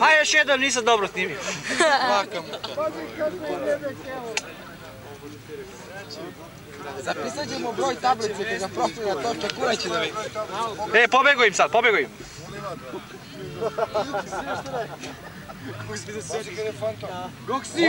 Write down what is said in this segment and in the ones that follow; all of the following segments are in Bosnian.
A još jedan nisam dobro snimio. Zapisat ćemo broj tablice kada profila točka kura će da vidi. E, pobego im sad, pobego im.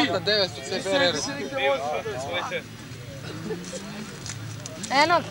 Onda 900 CBR. Eno,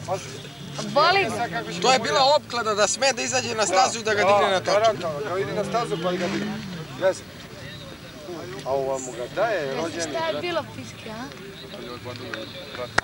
boli ga. To je bila opklada da sme da izađe na stazu i da ga digne na točku. Garantano, kao ide na stazu pa ga digne. Jesi. A ovo mu ga daje rođeni. Šta je bilo piške, a?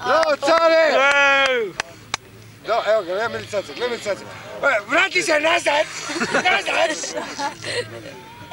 Bravo, care! Ej! Da, evo ga, gledaj milicaca, gledaj milicaca. E, Vrati se nazad! Nazad!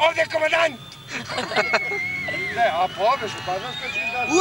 Ovdje je komandant! Ne, a pobešu, pa znaš kad ću im dati?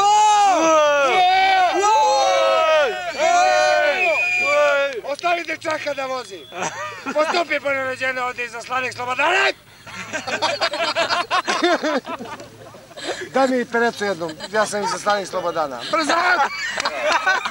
Ostavi dečaka da vozi! Postupi po naređene ovdje iza slanih slobodana! Daj mi perecu jednom, ja sam iza slanih slobodana. Brzo!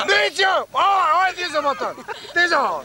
Mićo! Ovo, ovo je dizao motor! Dizao!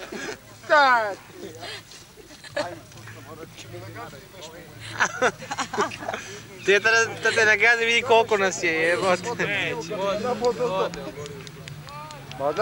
Da! Teta da te nagazi vidi koliko nas je, jebote. Kad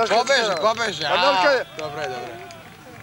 Pobeže, se- pobeže. Pa je- Dobro je, dobro je.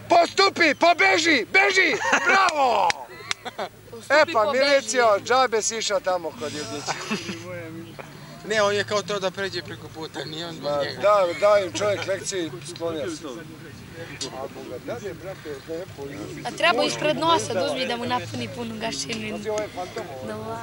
Postupi, pobeži, beži! Bravo! E pa milicijo, džabe si išao tamo kod Ljubića. Ne, on je kao to da pređe preko puta, nije on zbog njega. Da, da im čovjek lekciji, sklonio se. A treba ispred nosa da uzmi da mu napuni punu gašinu. Znači ovo je ovo?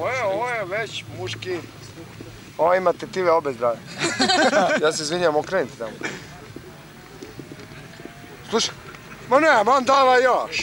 Ovaj. Ovo je već muški. Ovo imate tive obe zdrave. Ja se izvinjam, okrenite tamo. Slušaj ma ne, on dava još.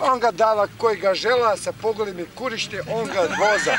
On ga dava koji ga žela sa pogolim i kurište, on ga voza.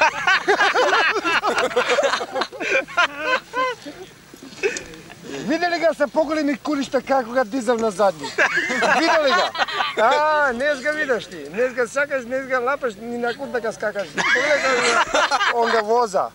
Vidjeli ga sa pogolim i kurišta kako ga dizav na zadnji? Vidjeli ga? A, nes ga vidaš ti, nes ga sakaš, nes ga lapaš, ni na kud da ga skakaš. On ga voza.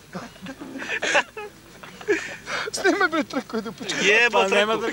Snimaj bre trku, idu. Jeba, nema da...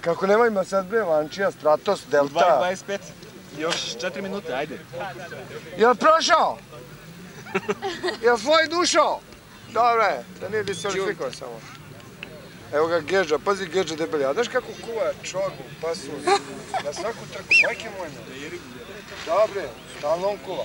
Kako nema ima sad bre, Lančija, Stratos, Delta. 25. Još 4 minute, ajde. Jel prošao? Jel Floyd ušao? Dobro je, da nije diskvalifikao samo. Evo ga Geđa, pazi Geđa debeli, a znaš kako kuva čorbu, pasu, na svaku trku, majke moje ne. Dobre, stalno on kuva.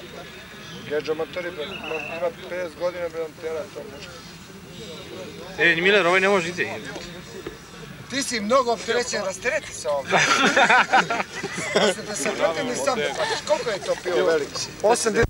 Geđa matori, ima 50 godina, bre, on tera to muško. E, Miller, ovaj ne može ide. Ti si mnogo opterećen, rastereti se ovdje. Da sam protiv ni sam da patiš, koliko je to pio velik? 8 dinara.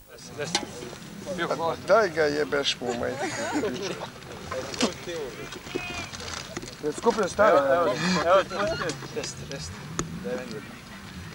Pa Daj ga jebeš mu, majke. Je skupio stari? Evo, Evo, test, test.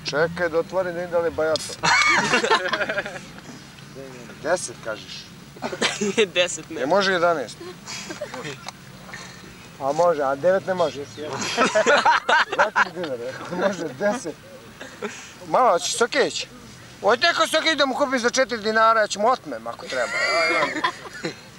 Čekaj da otvori, ne da li je bajato. Deset, kažeš. Deset ne. Ne može 11. A može, a devet ne može. Vrati mi dinar, može deset. Malo, hoćeš sokeć? Hoće neko sokeć da mu kupim za četiri dinara, ja ću mu otmem ako treba. Ja, ja.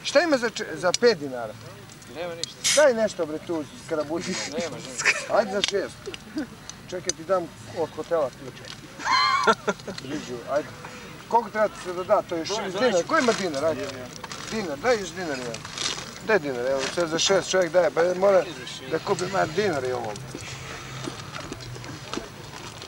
Šta ima za, za pet dinara? Nema ništa. Daj nešto bre tu, skarabuti. Nema, Ajde za šest. Čekaj ti dam od hotela ključe. Žiđu, ajde. Koliko treba ti se da da, to je šest dinar. Ko ima dinar, ajde. Dinar, daj još dinar jedan. Daj dinar, evo, sve za šest čovjek daje, pa mora da kupi mar dinar i ovom.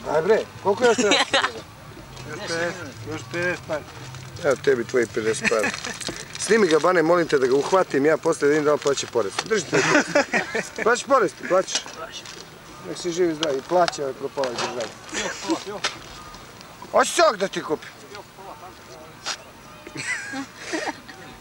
Daj bre, koliko još treba? Još 50, još 50 par. Evo tebi tvoji 50 par. Snimi ga, Bane, molim te da ga uhvatim, ja posle da vidim da on plaće porez. Drži te. Plaćaš porez ti, plaćaš. Nek si živi zdravi, i plaća ovaj propalac državi. Hoćeš sok da ti kupim?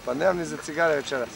Pa nemam ni za cigare večeras.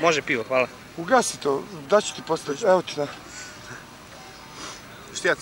Može pivo, hvala. Ugasi to, daću ti posle. Evo ti na. Štijac.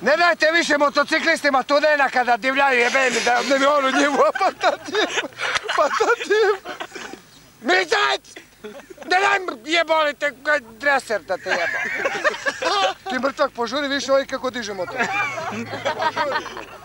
Ne dajte više motociklistima tunena kada divljaju jebe mi da ne mi ono njemu, pa tatim, pa tatim. Milicac! Ne daj jebolite dreser da te jeba. Ti mrtvak požuri više ovaj kako diže motor. Požuri.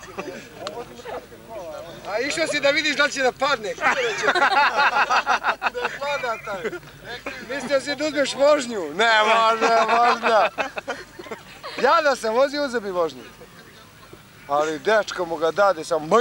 A išao si da vidiš da će da padne. Da će? Da pada taj. Mislio si da uzmeš vožnju? Ne, može, možda. Ja da sam vozio, uzeo bi vožnju. Ali dečko mu ga dade samo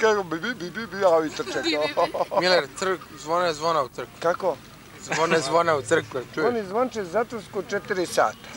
kako bi bi bi bi bi, a ovi trče kao. Miler, crk, zvone zvona u crkvu. Kako? Zvone zvona u crkvu, čuješ? Oni zvonče zatvorsku 4 sata.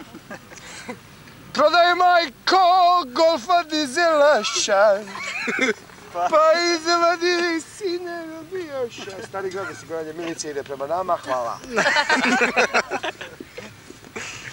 Prodaj majko golfa dizela šaj. Pa izvadi sine bio šaj. Stari gleda se gledanje milicije ide prema nama, hvala.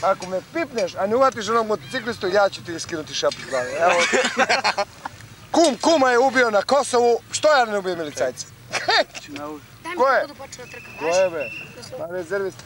Ako me pipneš, a ne uvatiš onog motociklistu, ja ću ti skinuti šapu s glave. Evo. Kum, kuma je ubio na Kosovu, što ja ne ubijem milicajca? Mi Ko je? da budu počeo da trka. Ko je bre? Pa rezervist.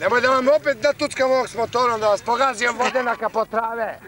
Nemoj da vam opet da tuckam ovog s motorom, da vas pogazim vodenaka po trave.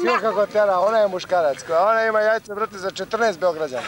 Sio kako tera, ona je muškarac, koja ona ima jajce, brate, za 14 Beograđana.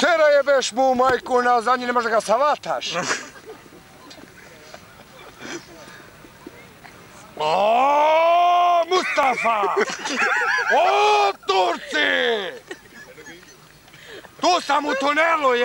Tera jebeš mu majku na zadnji, ne možda ga savataš. O, Mustafa! O, Turci! Tu sam u tunelu,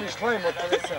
mi šlajmo telesa.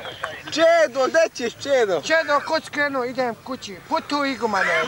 Čedo, gde ćeš Čedo? Čedo, kud skrenu, idem kući. Putu igumane.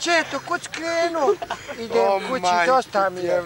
Čedo, kud skrenu? Idem kući, dosta mi je.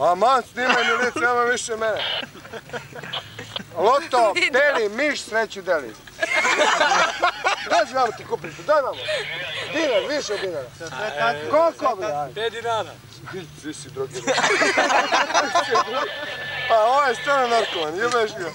Aman, snimaj mi lice, nema više mene. Loto, deli, miš, sreću deli. Daži vamo ti kupiti, daj vamo. Dinar, više od dinara. Koliko bi? 5 dinara. Ti si drugi. Pa ovo je stvarno narkoman, jebeš ga.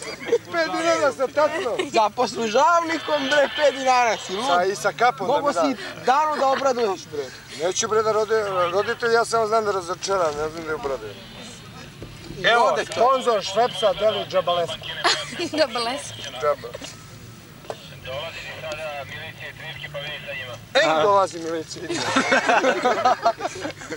5 dinara sa tacnom. Za poslužavnikom, bre, 5 dinara si lud. Sa, I sa kapom da Mogu mi da. si dano da obraduješ, bre. Neću bre da rode, roditelj, ja samo znam da razočaram, ne znam da je obradujem. Evo, sponsor Švepsa, deli Džabalesku. Da beles. Džaba. Ej, dolazi milicija.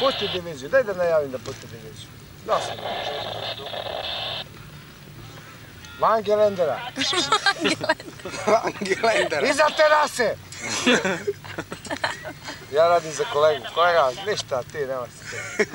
Pusti diviziju, daj da najavim da pusti diviziju. Da sam. Van Gelendera. Angelender. Iza terase! ja radim za kolegu. Kolega, ništa, ti nema se te.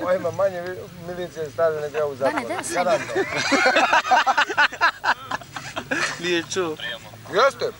Ovo ima manje milicije stavio nego ja u Bane, zatvoru. daj se. Garantno. Nije čuo. Jeste?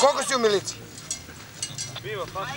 Koliko si u miliciji?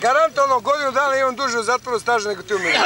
Garantovano godinu dana imam duže u zatvoru staža nego ti u miliciji.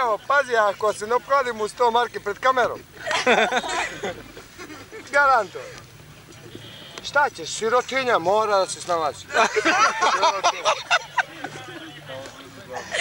Evo, pazi, ako se ne opkladim u 100 marke pred kamerom. Garantovano. Šta ćeš, sirotinja mora da se snalazi.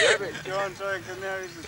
Jebi.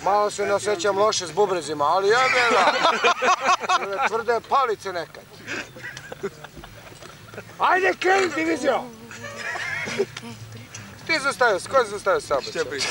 Malo se ne osjećam loše s bubrezima, ali jebe da. Tvrde palice nekad. Ajde, kreni divizio! Ti zastavio, ko je zastavio saobraćaj? Šta priča?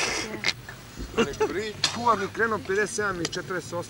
Nek priča. Kuva mi krenuo 57 i 48.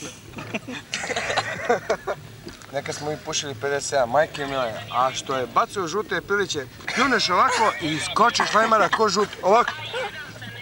Neka smo i pušili 57, majke mile. A što je bacio žute piliće, pljuneš ovako i skočiš lajmara ko žut, ovako.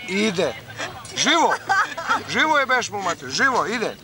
I ide. Živo! Živo je beš mu mater, živo, ide.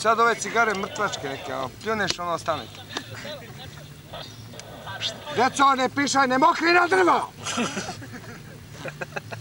Sad ove cigare mrtvačke neke, ono, pljuneš ono ostane. Deco, ne pišaj, ne mokri na drvo!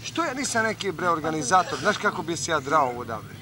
Što ja nisam neki bre organizator, znaš kako bi se ja drao odavde?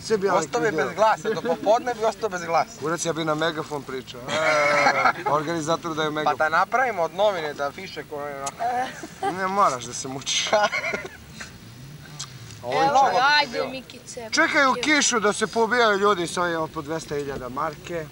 Sve bi ja Ostao je bez glasa, do popodne bi ostao bez glasa. Kurac, ja bi na megafon pričao. E, organizator daju Pa megafon. da napravimo od novine da fiše ko je na... Ne moraš da se mučiš. Ovo Evo, bi ajde. Mikice. Čekaj u kišu da se poubijaju ljudi s ovim po 200.000 marke.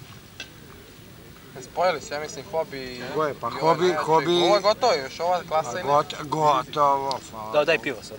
Spojili se, ja mislim, hobi i... Koje, pa i ovo hobi, najjače. hobi- Ovo je gotovo još, ova klasa i ne... Got, gotovo. hvala. Da, daj pivo sad.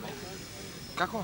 Kako?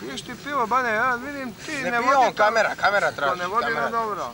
Piješ ti pivo, bane, ja vidim ti Ne ne, vodi on, kamera, kamera To traži. ne vodi na kamera. dobro.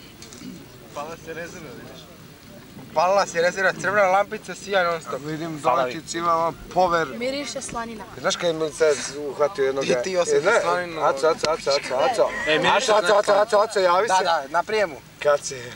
Palila se rezerva, crvena lampica, sija non stop. Vidim dole ti civama pover. Miriše slanina. Znaš kad je milicajac uhvatio jednog... Je ti osjeti slaninu. Aco, aco, aco, aco, aco. E, miriše Aco, aco, aco, aco, aco, javi Da, se. da, na prijemu. Kad se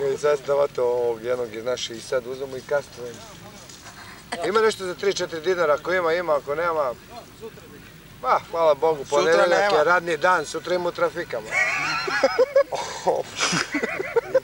milicajac navatao ovog jednog iz naših i sad uzmemo i kastrujemo. Ima nešto za 3-4 dinara, ako ima, ima, ako nema... Pa, hvala Bogu, ponedeljak je radni dan, sutra ima u trafikama.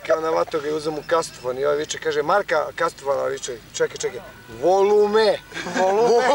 kao navato ga i uzem u kastofon i ovaj viče, kaže Marka kastofon, ovaj viče, čekaj, čekaj, volume, volume,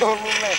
volume.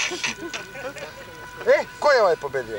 E, ko je ovaj pobedio?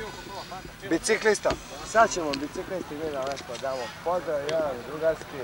Biciklista. Sad ćemo biciklisti mi da lepo damo pozdrav, jedan drugarski.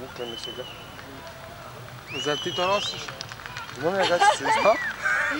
Vukle mi se ga. Zar ti to nosiš? Imam ja gačicu isto?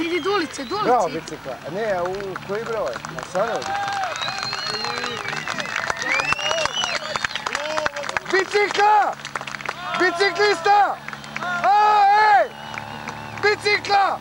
Idi do ulice, do Bravo, bicikla. Ne, u koji broj? Na Sanovi? Bicikla! Biciklista! A, ej! Bicikla!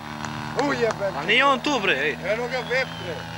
Ujebe. A nije on tu bre, ej. Eno ga vep, bre.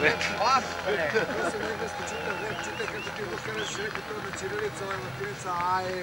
Vep. Pas, bre. Ja sam negdje ste čitao vep, čitaj kako ti mu kažeš rekao to da Čirilica, ovaj latinica, aje.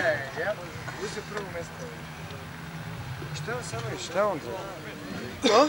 Ej, jebo, uzi prvo mjesto. Šta je on Sanović, šta je on to?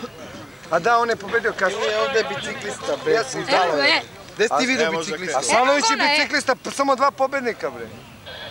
A da, on je pobedio kasno. Nije ovdje biciklista, bre. Ja sam ga, je. Gde si ti vidio A biciklista? Sanović je Evo ga, je. biciklista, pa samo dva pobednika, bre.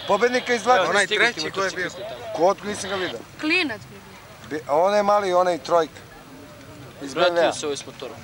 Pobednika iz dva. Onaj treći, ko je bio? Kod nisam ga vidio. Klinac bi bio. Bi- A onaj mali, onaj trojka. Iz BMW. Vratio se ovaj s motorom.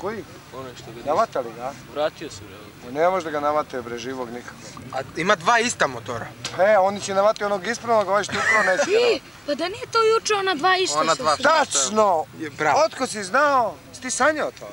Кој? Оној што го навата ли га? Вратио се бре. Не може да го навате бре живог никако. А има два иста мотора. Е, они ќе навати оног исправно, го што управо не си. Па да не е тој учи она два исто. Она два. Тачно. Браво. Отко си знао? Сти сањао тоа.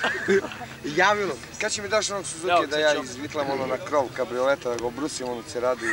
Јавило. Кај ќе ми даш оног Сузуки да ја извитлам оно на кров кабриолета, да го брусим оно се ради.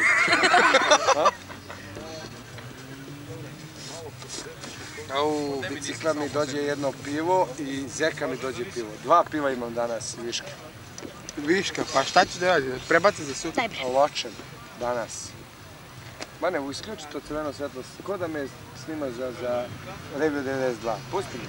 Au, Bicikla mi dođe jedno pivo i zeka mi dođe pivo. Dva piva imam danas, viška. viška, pa šta ću da radim? Prebaci za sutra. Ločen, danas. Ma ne, isključi to crveno svetlo, ko da me snima za, za Review 92. Pusti mi.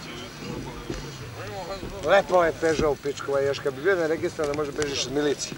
Lepo je Peugeot u pičku, ovaj, još kad bi bio na registru, da može bežiš od milicije.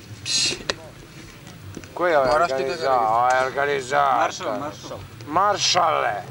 Ko je ovaj Moraš ti da ga organizao? Ovaj organizao. Maršal, maršal. Maršale!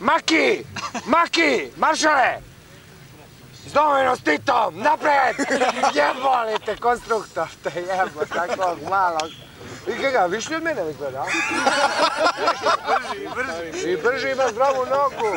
Maki! Maki! Maršale! S domovino s Titom! Napred! Jebali te konstruktor, te jebo, takvog malog. I ga, višli od mene izgleda, a? Brži, brži. I brži ima zdravu nogu.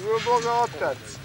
I Boga otac.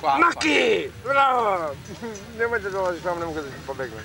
Hvala. Maki! Bravo! Nemoj da dolaziš vam, ne mogu da ti pobegnem.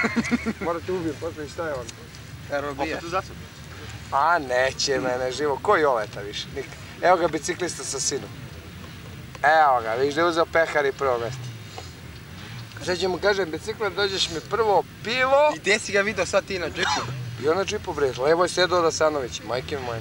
Morate ubijem, posle šta je on? Aerobija. A neće mene živo, ko Joleta više, nikad. Evo ga biciklista sa sinom. Evo ga, vidiš da je uzeo pehar i prvo mjesto. Sad ćemo kažem, biciklar, dođeš mi prvo pivo I gdje si ga vidio sad ti na džipu? i ona džipu bre, levo je sedao Rasanović, majke mi moje.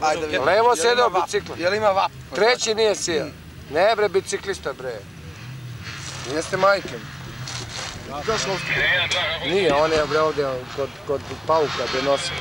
Ajde, vidim. Levo Jel sedao ima vap? biciklar. Jel ima vap? Treći nije sija. Ne bre, biciklista bre. Jeste majke. Nije, on je bre ovdje kod, kod pauka gdje nosi.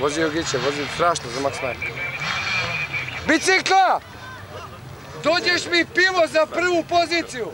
Vozi Jogiće, vozi strašno za Max Mark. Bicikla! Dođeš mi pivo za prvu poziciju.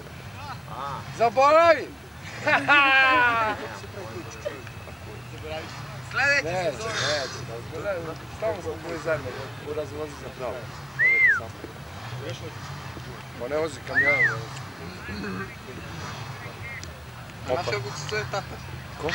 Zaboravi. Sljedeći. Neće, neće. Stavno smo bili zajedno. Uraz vozi za pravo. On ne vozi ne vozi. Znaš kako se zove tata? Ko?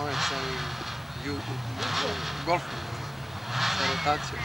Ovaj sa ju, golf. Sa rotacijom.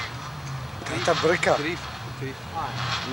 Tata brka. Trif. Trif.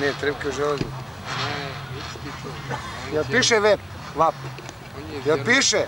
Ne, tripke u železnu. Ne, nisi ti čuo. On je Jel piše vep? Vap. Je Jel piše?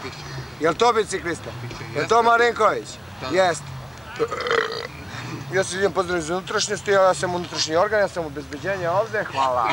Jel to biciklista? Jel to Marinković? Da. Ja se idem pozdraviti za unutrašnjosti, ja sam unutrašnji organ, ja sam obezbeđenje ovde, hvala.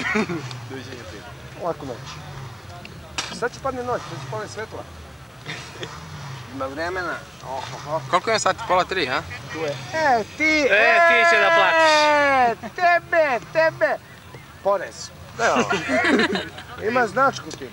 Doviđenja prije. Laku noć. Sad će padne noć, sad će padne svetla. Ima vremena. Oh, oh, oh. Koliko je sati? Pola tri, ha? Tu je. E, ti, E, ti će da platiš. E, tebe, tebe. Porez. Evo. Ima značku ti.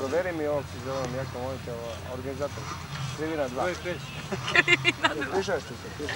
Doveri mi ovog si zovem, ja kao molite ovo, organizator. Krivina dva. Se, piše.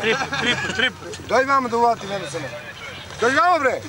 Tripu, tripu, tripu. Dođi vamo da uvati mene samo. Dođi vamo bre.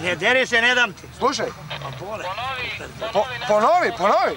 Ne, deri se, ne dam ti. Slušaj. Po, ponovi, ponovi.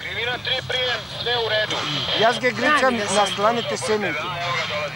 Krivina 3 prijem, sve u redu. Ja ga gričam na slanite seminki.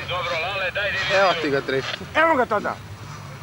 Dobro, Lale, daj di Evo ti ga trif. Evo ga tada.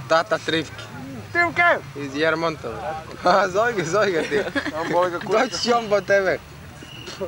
Tata Trifki. Timke. Iz Jermontova. Ha, zove ga, zove ga ti. Doći će on po tebe.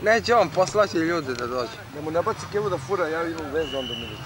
Neće on, poslaće ljude da dođe. Da mu ne baci kevu da fura, ja imam vezu onda mi vidi.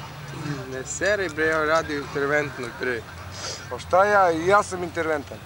Ne seri bre, on radi interventno pre. Pa šta ja, i ja sam interventan.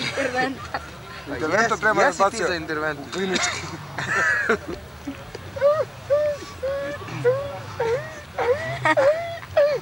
Interventa. Interventan treba Jesi ti za intervent? u klinički.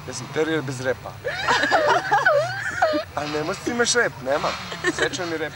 Ja sam terijer bez repa. A nemaš ti imaš rep, nema. Sečan mi rep.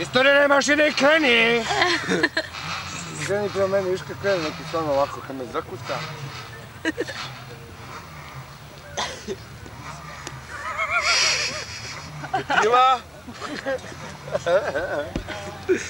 Istorija nemaš ide i kreni! Kreni prema meni, viš kad kreni neki stvarno ovako, kad me zakuca. Pila?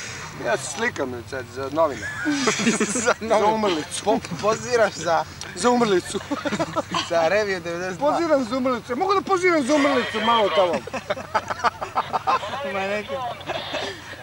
Ja se slikam sad za novine. za Za umrlicu. Po, poziraš za, Za umrlicu. za reviju 92. Poziram za umrlicu. Mogu da poziram za umrlicu malo tamo.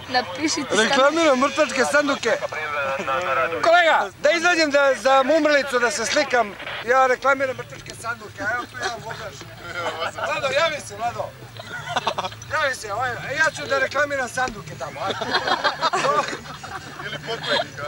Napišite sad. Reklamiram mrtvačke sanduke. Kolega, da izađem da, za umrlicu da se slikam. Ja reklamiram mrtvačke sanduke. a Evo tu jedan vozač. Vlado, javi se, Vlado. Javi se, ovaj, e, ja ću da reklamiram sanduke tamo. ajde. Ili pokojnika.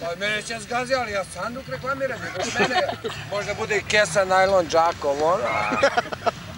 Pa mene će zgazi, ali ja sanduk reklamiram. bez mene možda bude i kesa, najlon, džak, ovo, ono.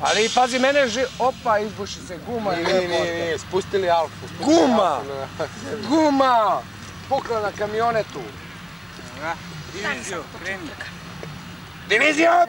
Ali pazi, mene ži... Opa, izbuši se guma. Nije, nije, jebote. nije, spustili Alfu. spustili Guma! Alfu na- Guma! Pukla na kamionetu. Diviziju, kreni. Divizija!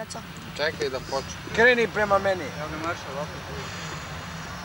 Čekaj da počne. Kreni prema meni. Evo ga maršal opet.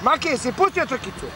Maki, si pustio trkicu?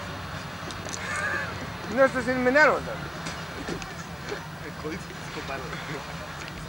Nešto si mi nervozan.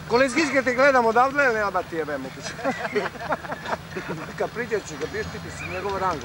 Kolinskijske te gledam odavde ili nema ti jebe mu piše? Kad priđe ću ga biš ti si njegov rang.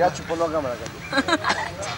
Ja? Ću po nogama da ga biš.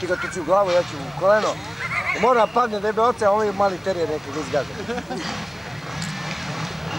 Ti ga tući u glavu, ja ću u koleno. Mora padne da jebe oce, a ovi mali terijer neki ga izgaze.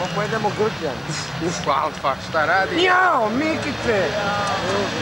Mo pojedemo grkljan. Alfa, šta radi? Jao, Mikice!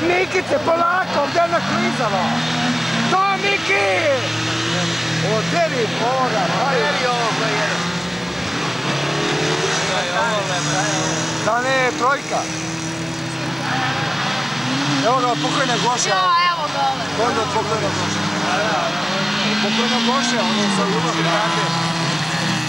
Mikice, polako, gdje na klizava? To, Miki! Oderi, Bora, Oderi ovo je. Da ne, trojka. Evo ga, pokojna Goša. Ja, evo ga. Kod od pokojna Goša. Pokojna Goša, on je sa Ljubav rade.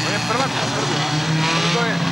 On je prvak na Srbiju. To je,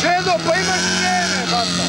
Čedo, pa imaš vreme, bata.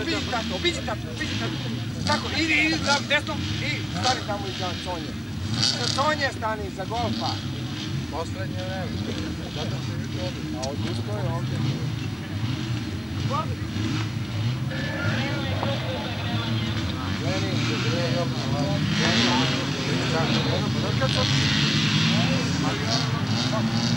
Obiđi tako, obiđi tako, obiđi tako. Tako, idi, idi, da, desno, i stani tamo iza Sonje. Sonje stani, iza golfa. Poslednje vreme. A odustao je ovdje.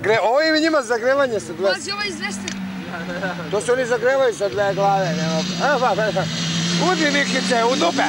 Gre, ovo je njima zagrevanje sad. Pazi ovaj izveste. To se oni zagrevaju sa dve glave. Evo, pa, pa, pa. Udi Mikice, u dupe!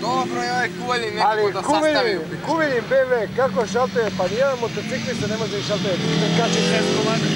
Dobro je ovaj kuvalji Ali nekako da sastavio. kuvinim, kuvinim BV, kako šaltuje, pa nijedan motociklista ne može i šaltuje. Kači šest komada.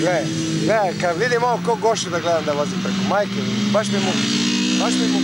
Gle, gle, kad vidim ovo ko goše da gledam da vozim preko majke, baš mi mu, baš mi mu.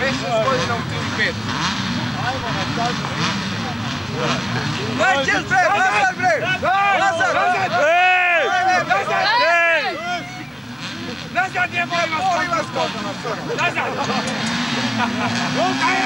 Već šest godina u tim pet. Najčeš bre, nazad bre! Nazad! Nazad! Ej! Nazad je moj masko! Nazad!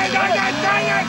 Ajde, ajde, ajde!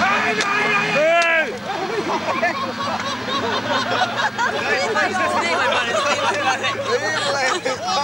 Ajde, ajde, ajde!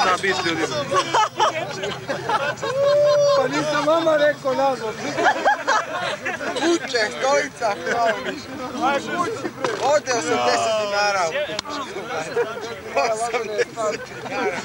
Šta biti ljudi? Pa nisam vama rekao nazad. Kuće, stolica, hvala ništa. Ode 80 dinara. 80 dinara.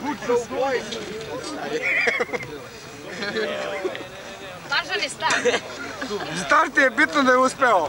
Kuće u boji. Važan je stav. Start je bitno da je uspeo.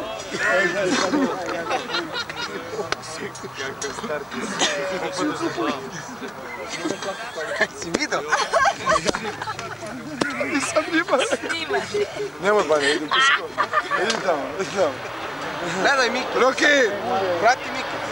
Si vidio? Nisam njima. Snimaš. Nemoj Banja, idi pisko. Idi tamo, idi tamo. Gledaj Miki, Roki, prati Miki.